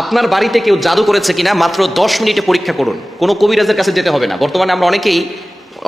আপনার বাড়িতে কেউ জাদু করেছে কিনা মাত্র দশ মিনিটে পরীক্ষা করুন। কোনো কবিরাজের কাছে যেতে হবে না। বর্তমানে আমরা অনেকেই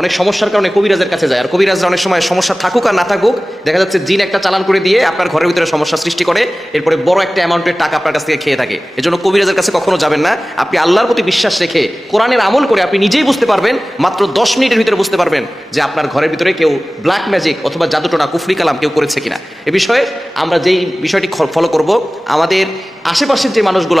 অনেক সমস্যার কারণে কবিরাজের কাছে যায় আর কবিরাজরা অনেক সময় সমস্যা থাকুক আর না থাকুক, দেখা যাচ্ছে জিন একটা চালান করে দিয়ে আপনার ঘরের ভিতরে সমস্যা সৃষ্টি করে, এরপরে বড় একটা অ্যামাউন্টের টাকা আপনার কাছ থেকে খেয়ে থাকে। এজন্য কবিরাজের কাছে কখনো যাবেন না। আপনি আল্লাহর প্রতি বিশ্বাস রেখে কোরআনের আমল করে আপনি নিজেই বুঝতে পারবেন, মাত্র দশ মিনিটের ভিতরে বুঝতে পারবেন যে আপনার ঘরের ভিতরে কেউ ব্ল্যাক ম্যাজিক অথবা জাদুটোনা কুফরি কালাম কেউ করেছে কিনা। এ বিষয়ে আমরা যেই বিষয়টি ফলো করব, আমাদের আশেপাশের যে মানুষগুলো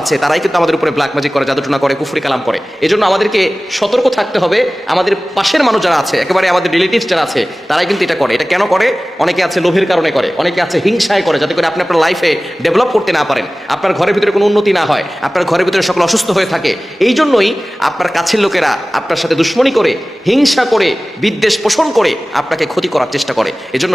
আছে, তারাই কিন্তু আমাদের উপরে ব্ল্যাক ম্যাজিক করে, জাদুটনা করে, কুফরি কালাম করে। এজন্য আমাদেরকে সতর্ক থাকতে হবে। আমাদের পাশের মানুষ যারা আছে, একেবারে আমাদের রিলেটিভস যারা আছে, তারাই কিন্তু এটা করে। এটা কেন করে? অনেকে আছে লোভের কারণে করে, অনেকে আছে হিংসায় করে, যাতে করে আপনি আপনার লাইফে ডেভেলপ করতে না পারেন। আপনার ঘরের ভিতরে কোনো উন্নতি না হয়, আপনার ঘরের ভিতরে সকল অসুস্থ হয়ে থাকে। এই জন্যই আপনার কাছের লোকেরা আপনার সাথে দুশ্মনী করে, হিংসা করে, বিদ্বেষ পোষণ করে আপনাকে ক্ষতি করার চেষ্টা করে। এজন্য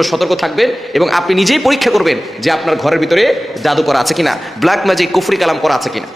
সতর্ক থাকবেন এবং আপনি নিজেই পরীক্ষা করবেন যে আপনার ঘরের ভিতরে জাদু করা আছে কিনা। ব্ল্যাক ম্যাজিক কুফরি কালাম করা আছে কিনা।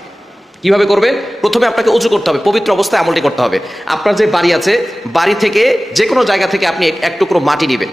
কীভাবে করবেন প্রথমে আপনাকে উঁচু করতে হবে, পবিত্র অবস্থায় আমলটি করতে হবে। আপনার যে বাড়ি আছে, বাড়ি থেকে যে কোনো জায়গা থেকে আপনি এক টুকরো মাটি নেবেন।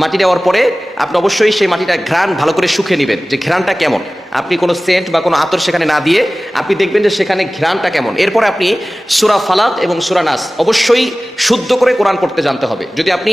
মাটি নেওয়ার পরে আপনি অবশ্যই সেই মাটিটা ঘ্রাণ ভালো করে শুকে নেবেন যে ঘ্রাণটা কেমন। আপনি কোনো সেন্ট বা কোনো আতর সেখানে না দিয়ে আপনি দেখবেন যে সেখানে ঘ্রাণটা কেমন। এরপরে আপনি সুরা ফালাত এবং সুরা নাস অবশ্যই শুদ্ধ করে কোরআন পড়তে জানতে হবে। যদি আপনি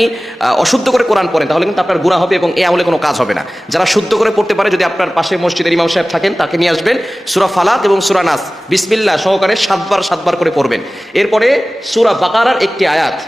অশুদ্ধ করে কোরআন পড়েন, তাহলে কিন্তু আপনার গুণা হবে এবং এ আমলে কোনো কাজ হবে না। যারা শুদ্ধ করে পড়তে পারে, যদি আপনার পাশে মসজিদের ইমাম সাহেব থাকেন, তাকে নিয়ে আসবেন সুরা ফালাত এবং সুরা নাস। বিসমিল্লাহ সহকারে সাতবার সাতবার করে পড়বেন। এরপরে সুরা বাকারার একটি আয়াত।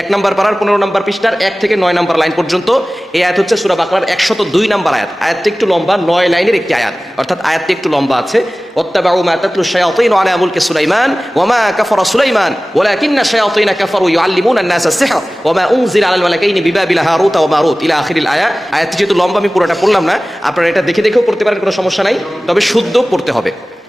এক নম্বর পাড়ার পনেরো নম্বর পৃষ্ঠার এক থেকে নয় নম্বর লাইন পর্যন্ত এই আয়াত হচ্ছে সুরা বাকরার একশত দুই নম্বর আয়াত আয়াতটি একটু লম্বা নয় লাইনের একটি আয়াত অর্থাৎ আয়াতটি একটু লম্বা আছে واتبعوا ما تتلو الشياطين على ملك سليمان وما كفر سليمان ولكن الشياطين كفروا يعلمون الناس السحر وما انزل على الملكين ببابل هاروت وماروت الى اخر الايه আয়াতটি যেহেতু লম্বা আমি পুরোটা পড়লাম না আপনারা এটা দেখে দেখেও পড়তে পারেন কোনো সমস্যা নাই তবে শুদ্ধ পড়তে হবে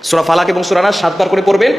সূরা ফালাক এবং সূরা নাস সাতবার করে পড়বেন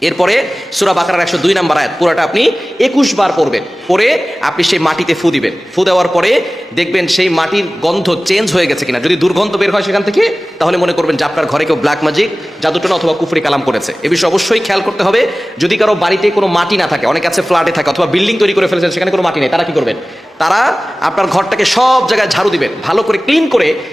এরপরে সুরা বাকারার একশো দুই নম্বর আয়াত, পুরাটা আপনি একুশ বার পড়বেন। পরে আপনি সেই মাটিতে ফু দিবেন। ফু দেওয়ার পরে দেখবেন সেই মাটির গন্ধ চেঞ্জ হয়ে গেছে কিনা। যদি দুর্গন্ধ বের হয় সেখান থেকে, তাহলে মনে করবেন যে আপনার ঘরে কেউ ব্ল্যাক ম্যাজিক জাদুটনা অথবা কুফরি কালাম করেছে এ বিষয়ে অবশ্যই খেয়াল করতে হবে। যদি কারও বাড়িতে কোনো মাটি না থাকে, অনেক আছে ফ্ল্যাটে থাকে অথবা বিল্ডিং তৈরি করে ফেলেছেন, সেখানে কোনো মাটি নেই, তারা কি করবেন? তারা আপনার ঘরটাকে সব জায়গায় ঝাড়ু দিবেন। ভালো করে ক্লিন করে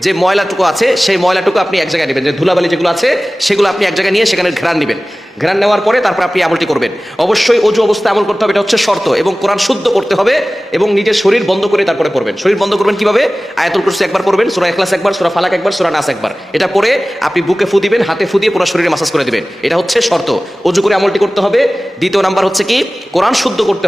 যে ময়লাটুকু আছে, সেই ময়লাটুকু আপনি এক জায়গায় নেবেন। যে ধুলাবালি যেগুলো আছে, সেগুলো আপনি এক জায়গায় নিয়ে সেখানে ঘ্রাণ নেবেন। ঘ্রাণ নেওয়ার পরে তারপর আপনি আমলটি করবেন। অবশ্যই অজু অবস্থায় আমল করতে হবে, এটা হচ্ছে শর্ত এবং কোরআন শুদ্ধ করতে হবে এবং নিজের শরীর বন্ধ করে তারপরে পড়বেন। শরীর বন্ধ করবেন কীভাবে? আয়াতুল কুরসি একবার পড়বেন, সূরা ইখলাস একবার, সূরা ফালাক একবার, সূরা নাস একবার। এটা পরে আপনি বুকে ফু দিবেন, হাতে ফু দিয়ে পুরো শরীরে মাসাজ করে দিবেন। এটা হচ্ছে শর্ত। অজু করে আমলটি করতে হবে। দ্বিতীয় নাম্বার হচ্ছে কি? কোরআন শুদ্ধ করতে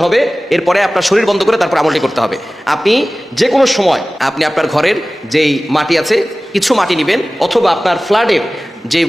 হবে, এরপরে আপনার শরীর বন্ধ করে তারপর আমলটি করতে হবে। আপনি যে কোনো সময়, আপনি আপনার ঘরের যেই মাটি আছে, কিছু মাটি নেবেন অথবা আপনার ফ্ল্যাটের যে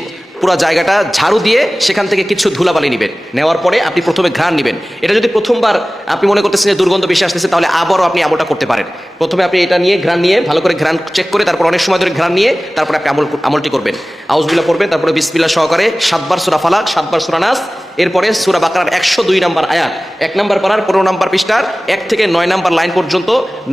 পুরো জায়গাটা ঝাড়ু দিয়ে সেখান থেকে কিছু ধুলাবালি নেবেন। নেওয়ার পরে আপনি প্রথমে ঘ্রাণ নেবেন। এটা যদি প্রথমবার আপনি মনে করতেছেন যে দুর্গন্ধ বেশি আসতেছে, তাহলে আবারও আপনি আমলটা করতে পারেন। প্রথমে আপনি এটা নিয়ে ঘ্রাণ নিয়ে ভালো করে ঘ্রাণ চেক করে তারপর অনেক সময় ধরে ঘ্রাণ নিয়ে তারপরে আপনি আমল আমলটি করবেন। আউজবিলা পড়বেন, তারপরে বিসমিল্লা সহকারে সাতবার সুরা ফালাক, সাতবার সুরা নাস এরপরে সুরা বাকরার একশো দুই নাম্বার আয়াত। এক নাম্বার পাড়ার পনেরো নাম্বার পৃষ্ঠার এক থেকে নয় নাম্বার লাইন পর্যন্ত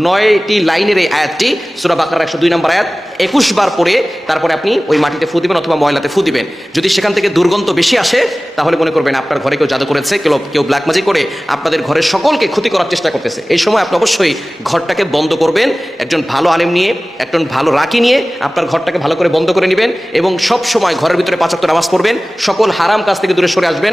নয়টি লাইনের এই আয়াতটি সুরা বাকরার একশো দুই নাম্বার আয়াত। একুশ বার পরে তারপরে আপনি ওই মাটিতে ফু দিবেন অথবা ময়লাতে ফু দিবেন। যদি সেখান থেকে দুর্গন্ধ বেশি আসে, তাহলে মনে করবেন আপনার ঘরে কেউ জাদু করেছে, কেউ কেউ ব্ল্যাক ম্যাজিক করে আপনাদের ঘরের সকলকে ক্ষতি করার চেষ্টা করতেছে। এই সময় আপনি অবশ্যই ঘরটাকে বন্ধ করবেন, একজন ভালো আলেম নিয়ে, একজন ভালো রাকি নিয়ে আপনার ঘরটাকে ভালো করে বন্ধ করে নেবেন এবং সব সময় ঘরের ভিতরে পাঁচাত্তর নামাজ পড়বেন, সকল হারাম কাজ থেকে দূরে সরে আসবেন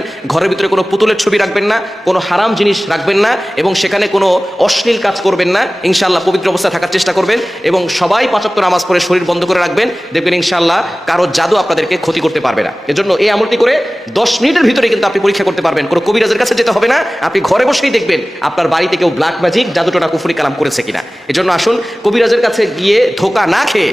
ঘরের ভিতরে কোনো পুতুলের ছবি রাখবেন না, কোনো হারাম জিনিস রাখবেন না এবং সেখানে কোনো অশ্লীল কাজ করবেন না। ইনশাআল্লাহ পবিত্র অবস্থায় থাকার চেষ্টা করবেন এবং সবাই পাঁচাত্তর নামাজ পড়ে শরীর বন্ধ করে রাখবেন। দেখবেন ইনশাআল্লাহ কারও জাদু আপনাদেরকে ক্ষতি করতে পারবে না। এজন্য এই আমলটি করে দশ মিনিটের ভিতরে কিন্তু আপনি পরীক্ষা করতে পারবেন। কোনো কবিরাজের কাছে যেতে হবে না। আপনি ঘরে বসেই দেখবেন আপনার বাড়িতে কেউ ব্ল্যাক ম্যাজিক জাদুটোনা কুফুরি কালাম করেছে কিনা। এজন্য আসুন কবিরাজের কাছে গিয়ে ধোকা না খেয়ে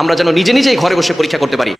আমরা যেন নিজে নিজেই ঘরে বসে পরীক্ষা করতে পারি।